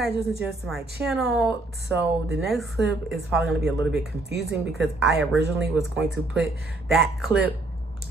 back just just to my channel. So the next clip is probably gonna be a little bit confusing because I originally was going to put that clip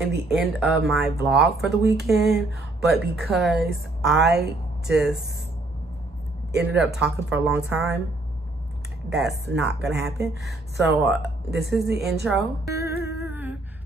in the end of my vlog for the weekend, but because I just ended up talking for a long time, that's not gonna happen. So uh, this is the intro.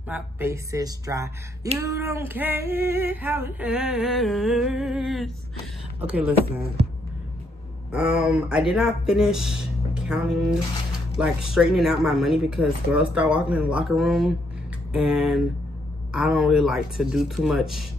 My face is dry. You don't care how it hurts. Okay, listen. Um, I did not finish counting, like straightening out my money because girls start walking in the locker room and I don't really like to do too much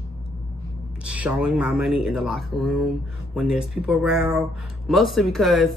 showing my money in the locker room when there's people around. Mostly because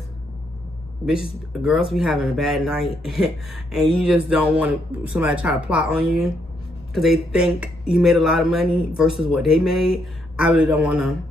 bitches, girls be having a bad night and you just don't want somebody try to plot on you because they think you made a lot of money versus what they made. I really don't want to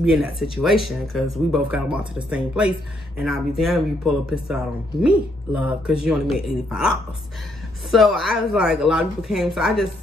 be in that situation because we both got to walk to the same place and I'll be damned if you pull a pistol out on me, love, because you only made $85. So I was like, a lot of people came, so I just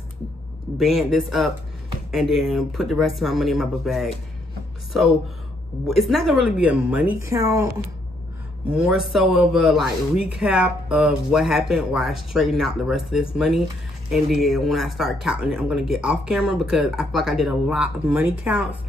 band this up and then put the rest of my money in my book bag. So it's not gonna really be a money count, more so of a like recap of what happened while I straighten out the rest of this money. And then when I start counting it, I'm gonna get off camera because I feel like I did a lot of money counts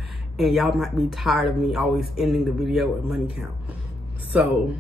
and y'all might be tired of me always ending the video with money count. So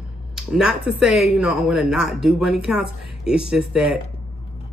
not to say, you know, I'm gonna not do money counts. It's just that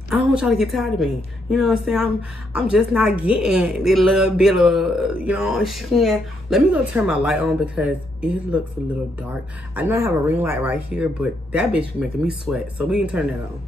I don't want y'all to get tired of me. You know what I'm saying? I'm I'm just not getting a little bit of, you know, skin. Let me go turn my light on because it looks a little dark. I know I have a ring light right here, but that bitch be making me sweat. So we can turn that on.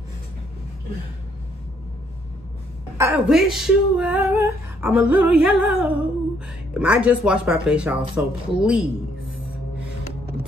I wish you were, I'm a little yellow. I just washed my face, y'all, so please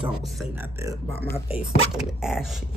don't say nothing about my face looking ashy.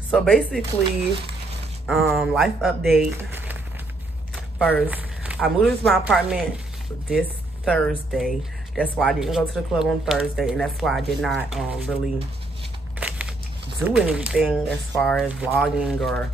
So basically, um, life update first. I moved into my apartment this Thursday. That's why I didn't go to the club on Thursday, and that's why I did not um, really do anything as far as vlogging or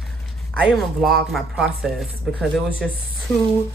I didn't even vlog my process because it was just too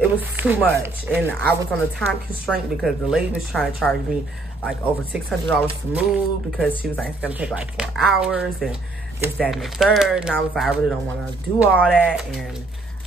it was too much and I was on a time constraint because the lady was trying to charge me like over $600 to move because she was like, it's gonna take like four hours and this, that, and the third. And I was like, I really don't wanna do all that and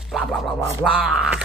blah, blah, blah, blah, blah.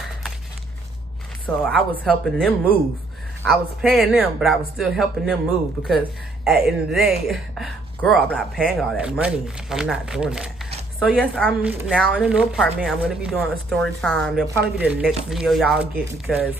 So I was helping them move. I was paying them, but I was still helping them move because at the end of the day, girl, I'm not paying all that money. I'm not doing that. So yes, I'm now in a new apartment. I'm gonna be doing a story time. There'll probably be the next video y'all get because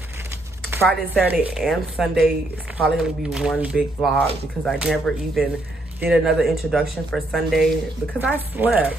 Friday, Saturday, and Sunday is probably gonna be one big vlog because I never even did another introduction for Sunday because I slept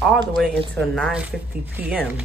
all the way until 9.50 p.m.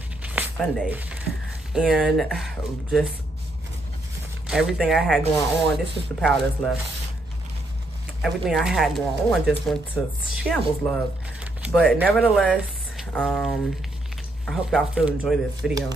Sunday. And just everything I had going on, this is the powders left. Everything I had going on just went to shambles, love. But nevertheless, um, I hope y'all still enjoy this video.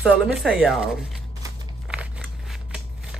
So let me tell y'all,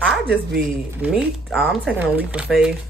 I just be, me, I'm taking a leap of faith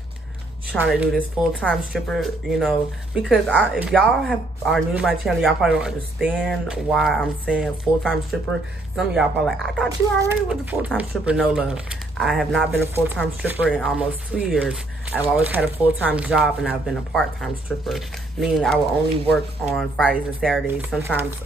trying to do this full-time stripper, you know, because I, if y'all have are new to my channel, y'all probably don't understand why I'm saying full-time stripper. Some of y'all probably like, I thought you already was a full-time stripper. No love. I have not been a full-time stripper in almost two years. I've always had a full-time job and I've been a part-time stripper, meaning I will only work on Fridays and Saturdays, sometimes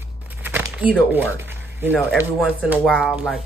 either or. You know, every once in a while, like,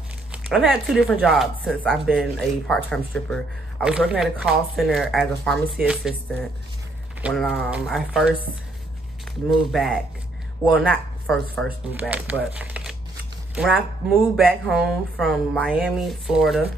I've had two different jobs since I've been a part-time stripper. I was working at a call center as a pharmacy assistant when um, I first moved back. Well, not first, first moved back, but when I moved back home from Miami, Florida,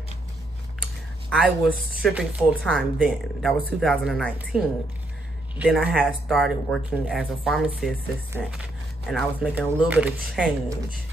I was stripping full time then. That was 2019. Then I had started working as a pharmacy assistant and I was making a little bit of change,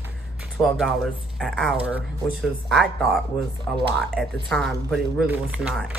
$12 an hour, which was, I thought was a lot at the time, but it really was not.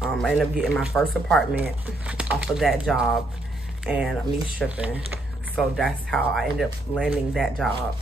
Um, I ended up getting my first apartment off of that job and me stripping. So that's how I ended up landing that job.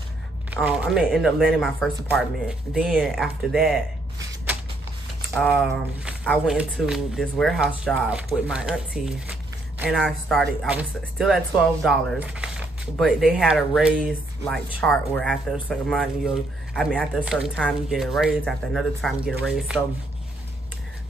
Um, I mean, end up landing my first apartment. Then after that, um, I went into this warehouse job with my auntie and I started, I was still at $12, but they had a raise like chart where after a certain amount, you I mean, after a certain time you get a raise, after another time you get a raise. So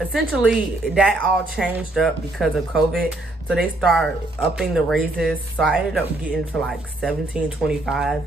essentially that all changed up because of COVID. So they start upping the raises. So I ended up getting to like 1725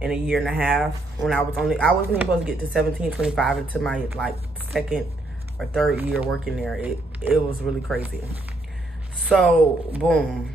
in a year and a half when I was only, I wasn't even supposed to get to 1725 until my like second or third year working there. It, it was really crazy. So boom,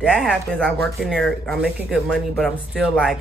that happens. I work in there, I'm making good money, but I'm still like,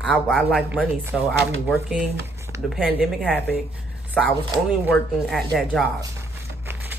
I, I like money. So I'm working, the pandemic happened. So I was only working at that job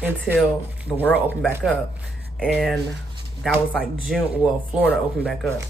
until the world opened back up. And that was like June, well, Florida opened back up.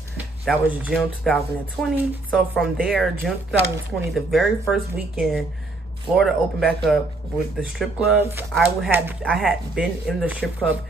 That was June 2020. So from there, June 2020, the very first weekend, Florida opened back up with the strip clubs. I had I had been in the strip club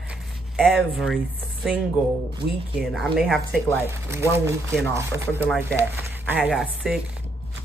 every single weekend. I may have take like one weekend off or something like that. I had got sick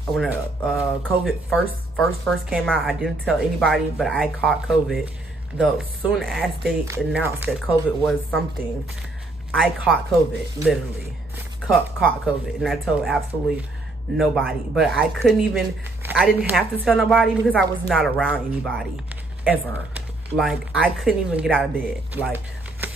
when uh, uh, COVID first first first came out. I didn't tell anybody, but I caught COVID. Though soon as they announced that COVID was something, I caught COVID literally caught, caught COVID, and I told absolutely nobody. But I couldn't even. I didn't have to tell nobody because I was not around anybody ever. Like I couldn't even get out of bed. Like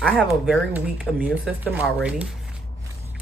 I have a very weak immune system already.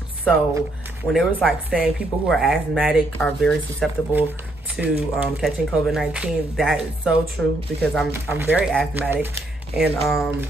So when it was like saying people who are asthmatic are very susceptible to um, catching COVID-19, that is so true because I'm, I'm very asthmatic and um,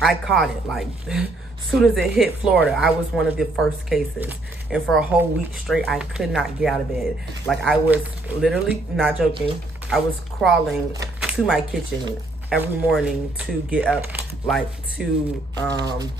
I caught it. Like soon as it hit Florida, I was one of the first cases. And for a whole week straight, I could not get out of bed. Like I was literally, not joking, I was crawling to my kitchen every morning to get up like to um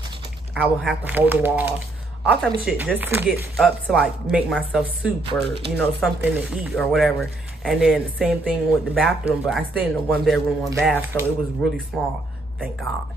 i will have to hold the wall all type of shit just to get up to like make myself soup or you know something to eat or whatever and then same thing with the bathroom but i stayed in a one bedroom one bath so it was really small thank god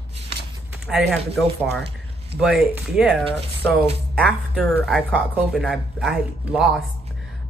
i didn't have to go far but yeah so after i caught covid i i lost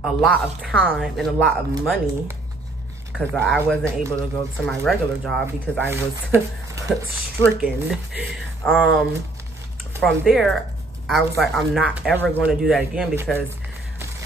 a lot of time and a lot of money because I wasn't able to go to my regular job because I was stricken. Um, from there, I was like, I'm not ever going to do that again because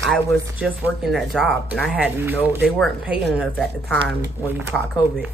I was just working that job and I had no, they weren't paying us at the time when you caught COVID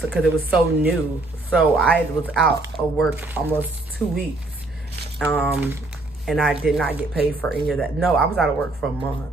because so, it was so new. So I was out of work almost two weeks. Um, and I did not get paid for any of that. No, I was out of work for a month.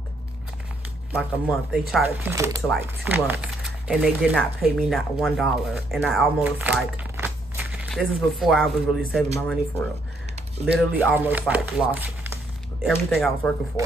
Like a month. They tried to keep it to like two months and they did not pay me not one dollar. And I almost like, this is before I was really saving my money for real. Literally almost like lost everything I was working for.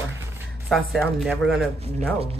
So I said, I'm never gonna, no.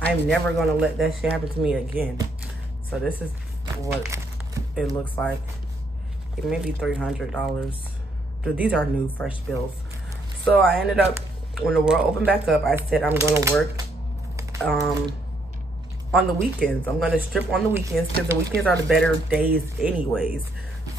I'm never gonna let that shit happen to me again. So this is what it looks like. It may be $300. These are new fresh bills. So I ended up, when the world opened back up, I said I'm gonna work um, on the weekends. I'm gonna strip on the weekends because the weekends are the better days anyways.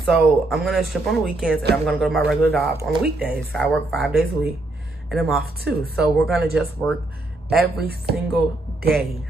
So I'm gonna strip on the weekends and I'm gonna go to my regular job on the weekdays. I work five days a week and I'm off too. So we're gonna just work every single day.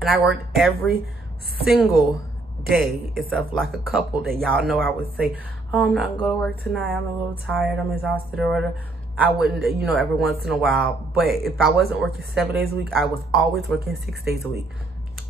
And I worked every single day for like a couple that y'all know I would say, oh, I'm not gonna go to work tonight. I'm a little tired. I'm exhausted or whatever. I wouldn't, you know, every once in a while. But if I wasn't working seven days a week, I was always working six days a week.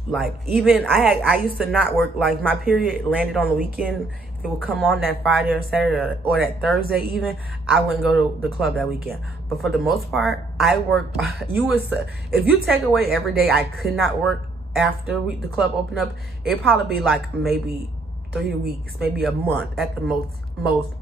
Like even I had, I used to not work. Like my period landed on the weekend. If it would come on that Friday or Saturday or that Thursday even, I wouldn't go to the club that weekend. But for the most part, I work. You was if you take away every day I could not work after we, the club opened up, it'd probably be like maybe three weeks, maybe a month at the most. Most.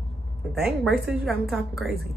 Dang, braces, you got me talking crazy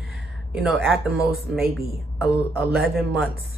you know, at the most, maybe 11 months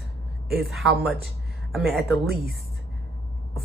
is how much, I mean, at the least,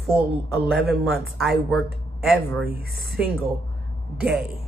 full 11 months, I worked every single day.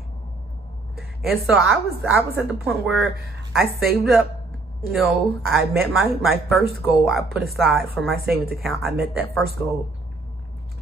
And so I was, I was at the point where I saved up, you know, I met my, my first goal I put aside for my savings account. I met that first goal,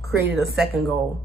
created a second goal,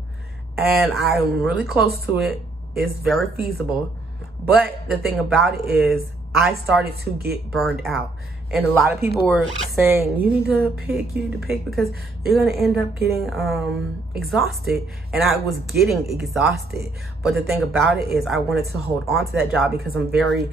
and I'm really close to it. It's very feasible. But the thing about it is I started to get burned out. And a lot of people were saying, you need to pick, you need to pick because you're going to end up getting um, exhausted. And I was getting exhausted. But the thing about it is I wanted to hold on to that job because I'm very,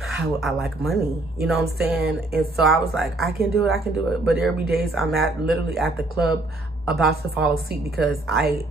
I, I, like money, you know what I'm saying? And so I was like, I can do it, I can do it. But there be days I'm at literally at the club about to fall asleep because I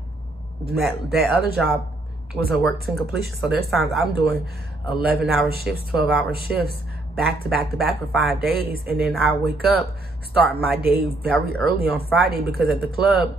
that that other job was a work to completion. So there's times I'm doing 11 hour shifts, 12 hour shifts back to back to back for five days. And then I wake up, start my day very early on Friday because at the club,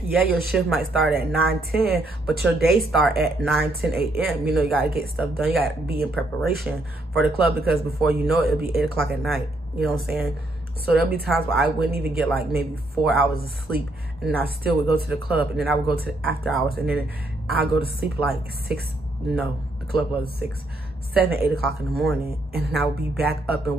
yeah, your shift might start at 9, 10, but your day start at 9, 10 a.m. You know, you got to get stuff done. You got to be in preparation for the club because before you know it, it'll be 8 o'clock at night. You know what I'm saying? So there'll be times where I wouldn't even get like maybe four hours of sleep and I still would go to the club and then I would go to the after hours and then I'll go to sleep like 6, no, the club was 6, 7, 8 o'clock in the morning and I would be back up and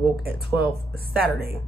woke at 12 Saturday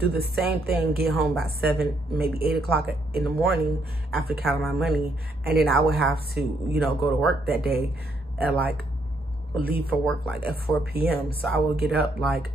do the same thing, get home about seven, maybe eight o'clock in the morning after counting my money. And then I would have to, you know, go to work that day at like, leave for work like at 4 p.m. So I would get up like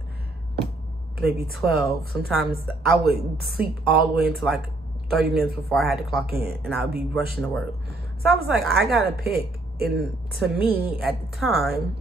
maybe 12. Sometimes I would sleep all the way until like 30 minutes before I had to clock in and I would be rushing to work. So I was like, I gotta pick. And to me at the time,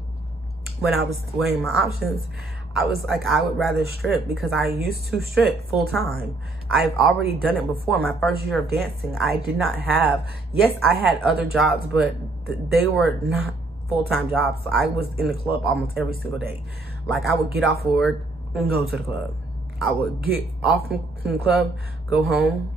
when I was weighing my options, I was like, I would rather strip because I used to strip full time. I've already done it before. My first year of dancing, I did not have, yes, I had other jobs, but th they were not full time jobs. So I was in the club almost every single day. Like I would get off work and go to the club. I would get off from, from the club, go home,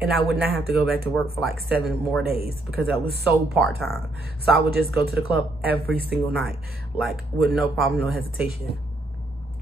and I would not have to go back to work for like seven more days because that was so part-time. So I would just go to the club every single night, like with no problem, no hesitation.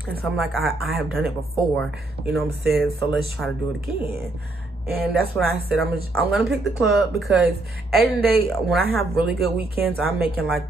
And so I'm like, I, I have done it before, you know what I'm saying? So let's try to do it again. And that's when I said, I'm gonna, I'm gonna pick the club because the day, when I have really good weekends, I'm making like,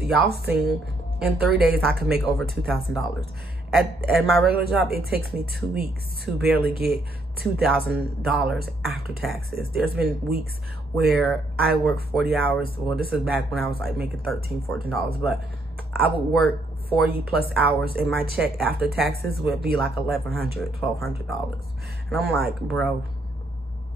y'all seen, in three days, I can make over $2,000. At, at my regular job, it takes me two weeks to barely get $2,000 after taxes. There's been weeks where I work 40 hours. Well, this is back when I was like making $13, $14, but I would work 40 plus hours and my check after taxes would be like $1,100, $1,200. And I'm like, bro,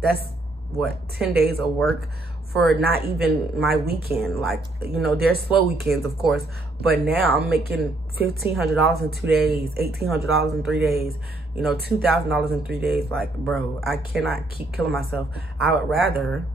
that's what, 10 days of work for not even my weekend. Like, you know, there's slow weekends, of course, but now I'm making $1,500 in two days, $1,800 in three days, you know, $2,000 in three days. Like, bro, I cannot keep killing myself. I would rather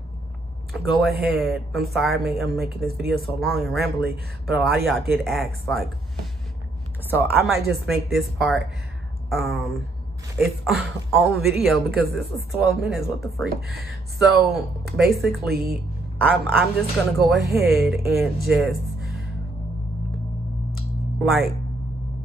go ahead. I'm sorry I'm making this video so long and rambly, but a lot of y'all did ask like, so I might just make this part, um, it's on video because this is 12 minutes, what the freak? So basically, I'm, I'm just gonna go ahead and just like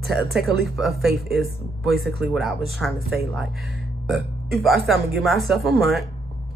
take a leap of faith is basically what I was trying to say. Like, if I say I'm gonna give myself a month,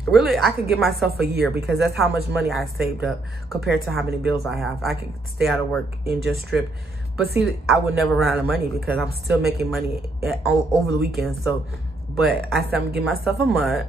really I could give myself a year because that's how much money I saved up compared to how many bills I have. I could stay out of work and just strip. But see, I would never run out of money because I'm still making money at, over the weekend. So, but I said I'm gonna give myself a month.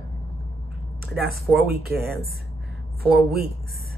That's four weekends, four weeks,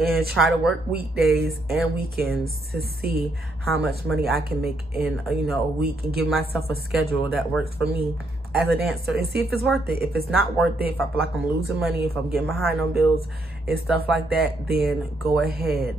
and try to work weekdays and weekends to see how much money I can make in you know a week and give myself a schedule that works for me as a dancer and see if it's worth it. If it's not worth it, if I feel like I'm losing money, if I'm getting behind on bills and stuff like that, then go ahead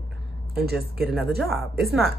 and just get another job. It's not,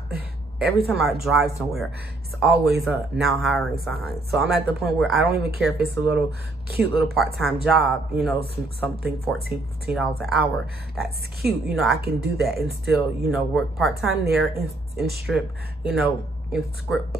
every time I drive somewhere, it's always a now hiring sign. So I'm at the point where I don't even care if it's a little cute little part-time job, you know, some, something 14 $15 an hour. That's cute. You know, I can do that and still, you know, work part-time there and, and strip, you know, and script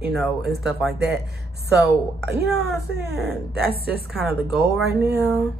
you know, and stuff like that. So, you know what I'm saying? That's just kind of the goal right now.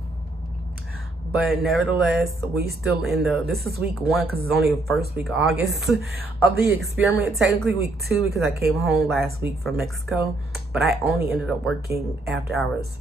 But nevertheless, we still in the, this is week one because it's only the first week of August of the experiment. Technically week two because I came home last week from Mexico. But I only ended up working after hours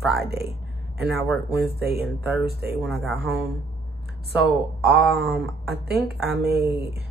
Friday. And I worked Wednesday and Thursday when I got home. So, um, I think I made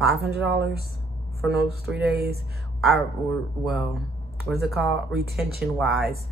$500 for those three days. I well, what is it called? Retention wise,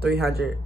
300,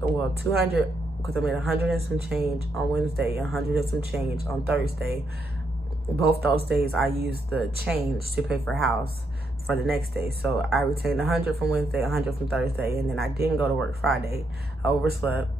well, 200, because I made 100 and some change on Wednesday, 100 and some change on Thursday. Both those days I used the change to pay for house for the next day. So I retained 100 from Wednesday, 100 from Thursday, and then I didn't go to work Friday. I overslept.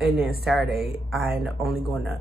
And then Saturday, I ended up only going to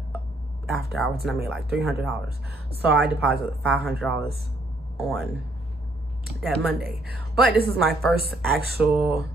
after hours and I made like $300. So I deposited $500 on that Monday. But this is my first actual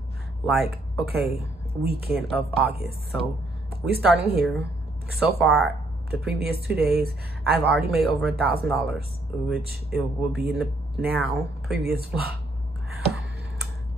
like, okay, weekend of August. So we starting here. So far, the previous two days, I've already made over a thousand dollars, which it will be in the now previous vlog.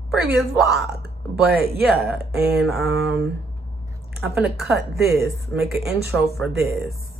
previous vlog. But yeah, and um I'm gonna cut this, make an intro for this,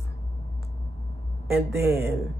and then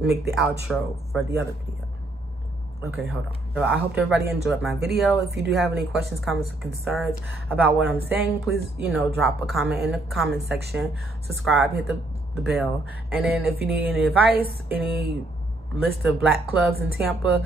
make the outro for the other video. Okay, hold on. So I hope everybody enjoyed my video. If you do have any questions, comments, or concerns about what I'm saying, please, you know, drop a comment in the comment section. Subscribe, hit the, the bell. And then if you need any advice, any list of black clubs in Tampa,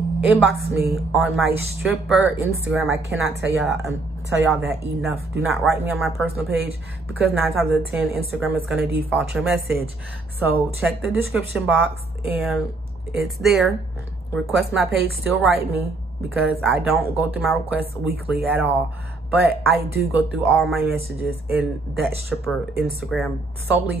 inbox me on my stripper Instagram. I cannot tell y'all um, tell y'all that enough. Do not write me on my personal page because nine times out of 10, Instagram is gonna default your message. So check the description box and it's there request my page, still write me because I don't go through my requests weekly at all. But I do go through all my messages in that stripper Instagram solely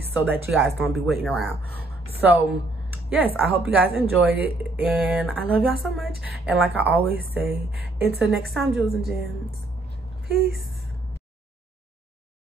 so that you guys don't be waiting around. So yes, I hope you guys enjoyed it. And I love y'all so much. And like I always say, until next time, Jewels and Gems. Peace.